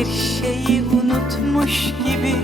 bir şeyi unutmuş gibi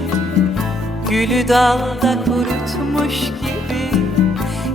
Gülü dalda kurutmuş gibi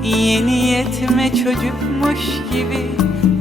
Yeni yetme çocukmuş gibi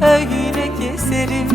Öyle gezerim,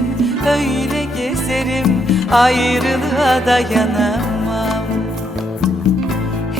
öyle gezerim Ayrılığa dayanamam.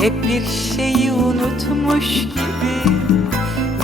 Hep bir şeyi unutmuş gibi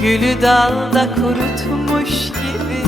Gülü dalda kurutmuş gibi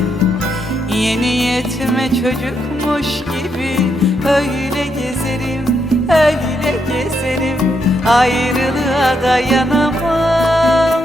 Yeni yetme çocukmuş gibi Öyle gezerim, öyle gezerim. Ayrılığa dayanamam.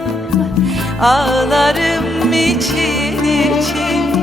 Ağlarım için için.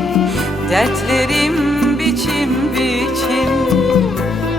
Dertlerim biçim biçim.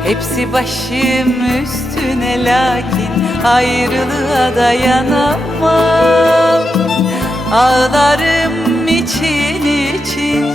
Hepsi başım üstüne lakin Ayrılığa dayanamam. Ağlarım için için.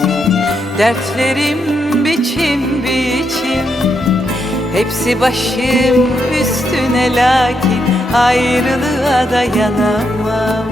Dertlerim biçim biçim Hepsi başım üstüne lakin Ayrılığa dayanamam.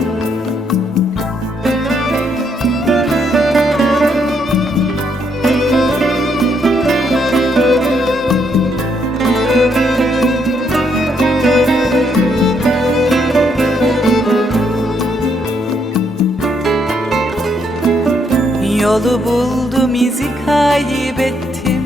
Yolu buldum izi kaybettim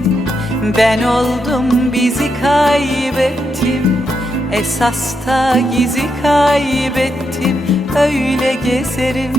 Ben oldum bizi kaybettim Esasta gizi kaybettim Öyle gezerim,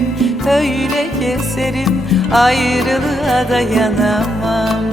öyle gezerim. Ayrılığa dayanamam.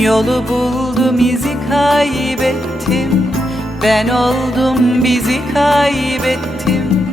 Yolu buldum izi kaybettim. Ben oldum bizi kaybettim.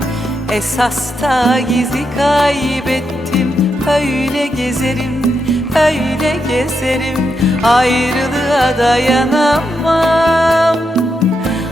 Esasta gizi kaybettim. Öyle gezerim, öyle gezerim Ayrılığa dayanamam.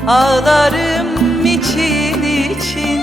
Ağlarım için için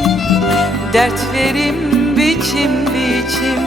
Dertlerim biçim biçim.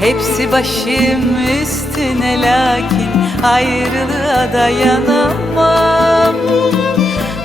Hepsi başım üstüne lakin Ayrılığa dayanamam.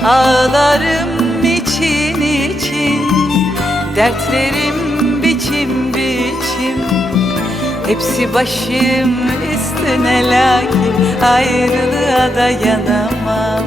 Ağlarım için için Dertlerim Hepsi başım üstüne lakin Ayrılığa dayanamam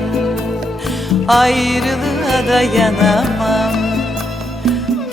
Ayrılığa dayanamam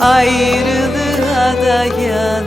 Ayrılığa dayanamam